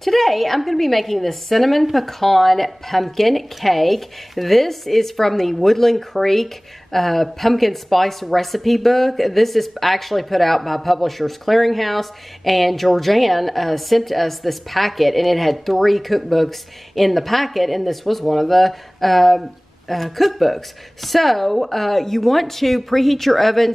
Today, I'm going to be making the cinnamon pecan pumpkin cake. This is from the Woodland Creek uh, pumpkin spice recipe book. This is actually put out by Publishers Clearinghouse, and Georgianne uh, sent us this packet, and it had three cookbooks in the packet, and this was one of the uh, uh, cookbooks. So uh, you want to preheat your oven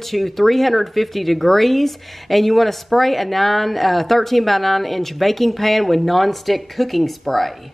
to 350 degrees and you want to spray a 9, uh, 13 by 9 inch baking pan with non-stick cooking spray.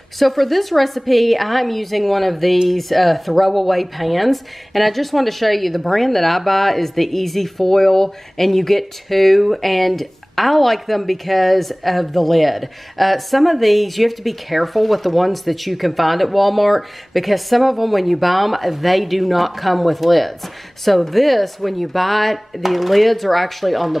So for this recipe, I'm using one of these uh, throwaway pans. And I just wanted to show you the brand that I buy is the Easy Foil. And you get two. And I like them because of the lid. Uh, some of these, you have to be careful with the ones that you can find at Walmart because some of them, when you buy them, they do not come with lids. So this, when you buy it, the lids are actually on the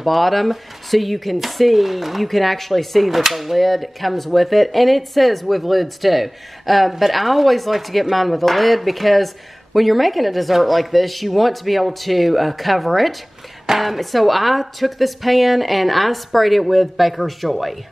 bottom so you can see, you can actually see that the lid comes with it. And it says with lids too. Uh, but I always like to get mine with a lid because when you're making a dessert like this, you want to be able to uh, cover it. Um, so I took this pan and I sprayed it with Baker's Joy.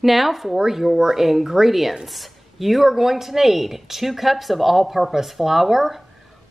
Now for your ingredients. You are going to need two cups of all-purpose flour,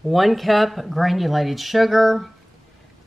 one cup granulated sugar,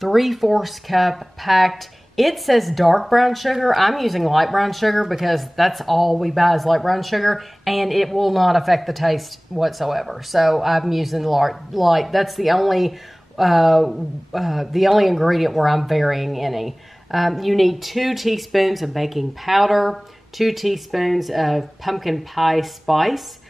three-fourths cup packed it says dark brown sugar. I'm using light brown sugar because that's all we buy is light brown sugar and it will not affect the taste whatsoever. So I'm using light. That's the only uh, uh, the only ingredient where I'm varying any. Um, you need two teaspoons of baking powder, two teaspoons of pumpkin pie spice,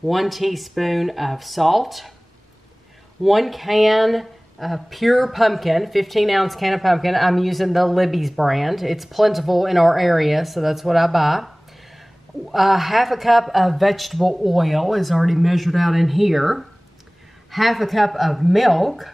one teaspoon of salt, one can of pure pumpkin, 15 ounce can of pumpkin. I'm using the Libby's brand. It's plentiful in our area, so that's what I buy. Uh, half a cup of vegetable oil is already measured out in here. Half a cup of milk,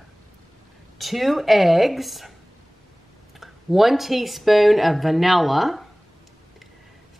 two eggs, one teaspoon of vanilla,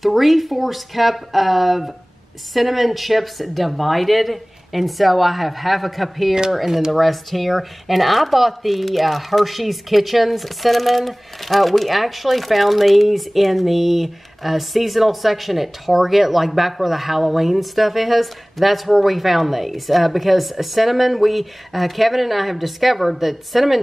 three-fourths cup of cinnamon chips divided. And so I have half a cup here and then the rest here. And I bought the uh, Hershey's Kitchens cinnamon. Uh, we actually found these in the uh, seasonal section at Target, like back where the Halloween stuff is. That's where we found these. Uh, because cinnamon, we, uh, Kevin and I have discovered that cinnamon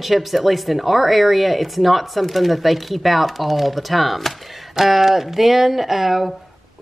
chips, at least in our area, it's not something that they keep out all the time. Uh, then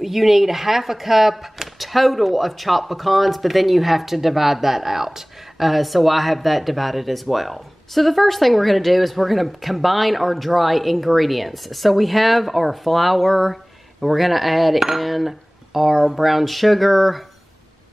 you need a half a cup total of chopped pecans, but then you have to divide that out. Uh, so I have that divided as well. So the first thing we're gonna do is we're gonna combine our dry ingredients. So we have our flour, and we're gonna add in our brown sugar,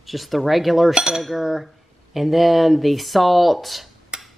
just the regular sugar, and then the salt,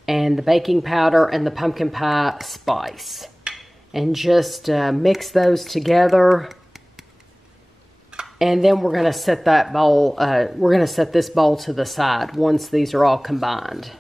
and the baking powder, and the pumpkin pie spice. And just uh, mix those together and then we're going to set that bowl, uh, we're going to set this bowl to the side once these are all combined.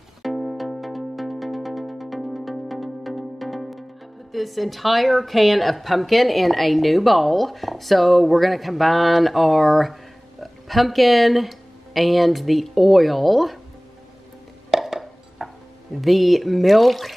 Put this entire can of pumpkin in a new bowl. So we're going to combine our pumpkin and the oil, the milk,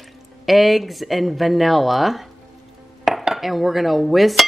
eggs, and vanilla. And we're going to whisk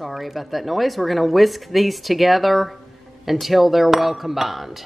Sorry about that noise. We're going to whisk these together until they're well combined.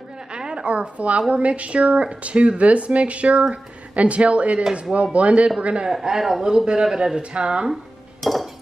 We're going to add our flour mixture to this mixture until it is well blended. We're going to add a little bit of it at a time.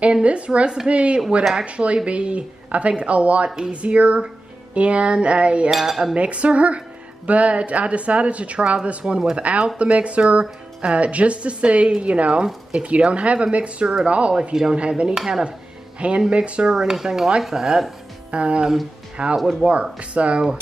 And this recipe would actually be, I think, a lot easier in a, uh, a mixer but I decided to try this one without the mixer uh, just to see, you know, if you don't have a mixer at all, if you don't have any kind of hand mixer or anything like that, um, how it would work. So,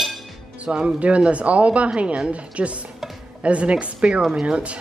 so I'm doing this all by hand, just as an experiment.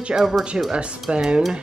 switch over to a spoon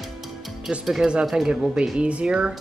just because I think it will be easier.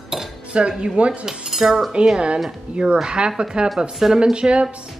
So you want to stir in your half a cup of cinnamon chips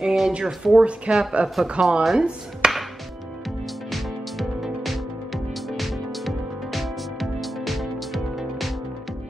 and your fourth cup of pecans.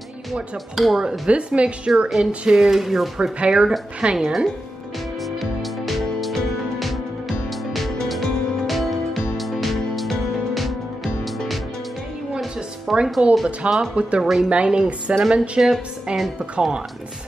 Now you want to pour this mixture into your prepared pan. Sprinkle the top with the remaining cinnamon chips and pecans.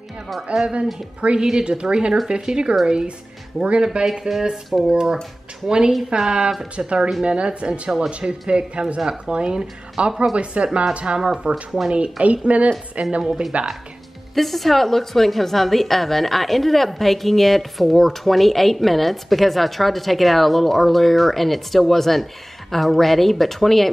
We have our oven preheated to 350 degrees. We're gonna bake this for 25 to 30 minutes until a toothpick comes out clean. I'll probably set my timer for 28 minutes and then we'll be back. This is how it looks when it comes out of the oven. I ended up baking it for 28 minutes because I tried to take it out a little earlier and it still wasn't uh, ready, but 28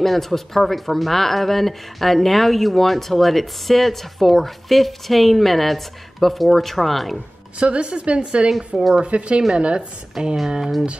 minutes was perfect for my oven. Uh, now you want to let it sit for 15 minutes before trying. So this has been sitting for 15 minutes and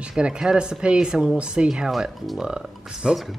just gonna cut us a piece and we'll see how it looks. Smells good.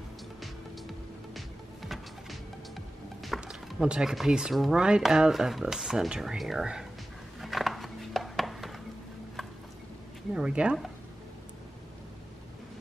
I'm gonna take a piece right out of the center here. There we go.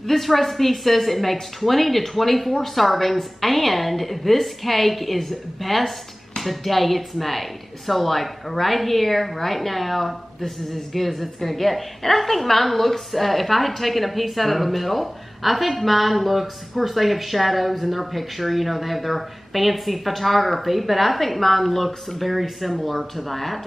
This recipe says it makes 20 to 24 servings and this cake is best the day it's made. So like right here, right now, this is as good as it's gonna get. And I think mine looks, uh, if I had taken a piece out of the middle, I think mine looks, of course they have shadows in their picture, you know, they have their fancy photography, but I think mine looks very similar to that,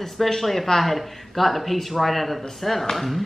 especially if I had gotten a piece right out of the center. Mm -hmm.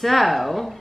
So,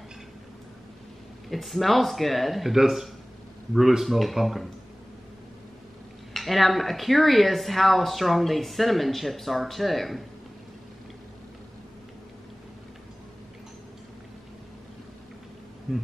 it smells good. It does really smell the pumpkin. And I'm curious how strong these cinnamon chips are too. Hmm.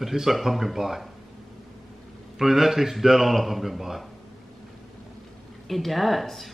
It tastes like pumpkin pie. I mean, that tastes dead on a pumpkin pie. It does.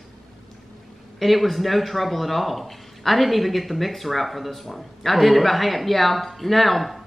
And it was no trouble at all. I didn't even get the mixer out for this one. I oh, did it by hand. Yeah. Now,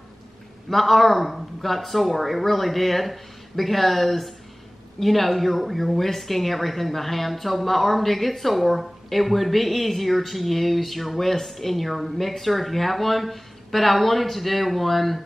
my arm got sore. It really did because you know you're you're whisking everything by hand. So my arm did get sore. It would be easier to use your whisk in your mixer if you have one, but I wanted to do one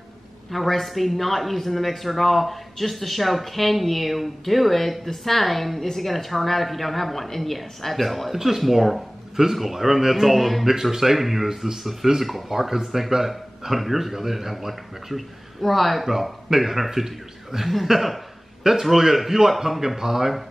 a recipe not using the mixer at all just to show can you do it the same is it going to turn out if you don't have one and yes absolutely yeah, it's just more physical I mean that's mm -hmm. all the mm-hmm. mixer saving you is this the physical part because think about it 100 years ago, they didn't have electric mixers. Right. Well, maybe 150 years ago. That's really good. If you like pumpkin pie,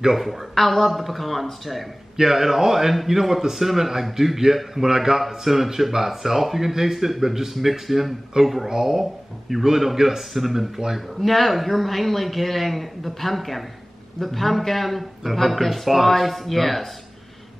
go for it. I love the pecans too. Yeah, and all, and you know what? The cinnamon I do get when I got cinnamon chip by itself, you can taste it, but just mixed in overall, you really don't get a cinnamon flavor. No, you're mainly getting the pumpkin, the mm-hmm. pumpkin, mm -hmm. the pumpkin, pumpkin, spice. spice. Yes.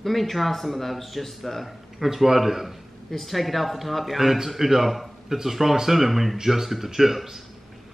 Let me try some of those. Just the. That's what I did. Just take it off the top, yeah. And it's it, uh, it's a strong cinnamon when you just get the chips.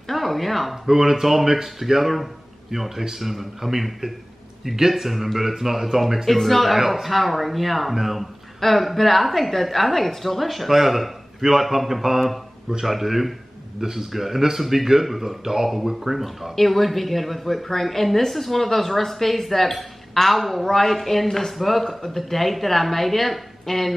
Oh yeah. But when it's all mixed together, you don't taste cinnamon. I mean, it you get cinnamon, but it's not. It's all mixed. It's not overpowering, yeah. No. Um, but I think that I think it's delicious. Oh, if you like pumpkin pie, which I do, this is good. And this would be good with a dollop of whipped cream on top. It would be good with whipped cream. And this is one of those recipes that I will write in this book the date that I made it in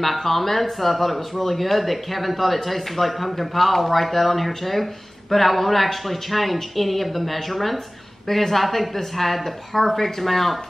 my comments. I thought it was really good that Kevin thought it tasted like pumpkin pie. I'll write that on here too. But I won't actually change any of the measurements because I think this had the perfect amount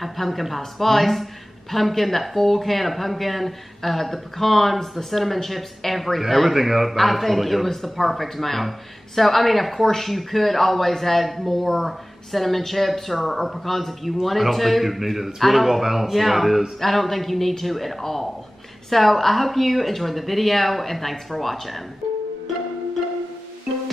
of pumpkin pie spice, mm -hmm. pumpkin, that full can of pumpkin, uh, the pecans, the cinnamon chips, everything. Yeah, everything I think really it was the perfect amount. Yeah. So, I mean, of course, you could always add more cinnamon chips or, or pecans if you wanted to. I don't to. think you need it. It's really well balanced yeah, the way it is. I don't think you need to at all. So I hope you enjoyed the video and thanks for watching.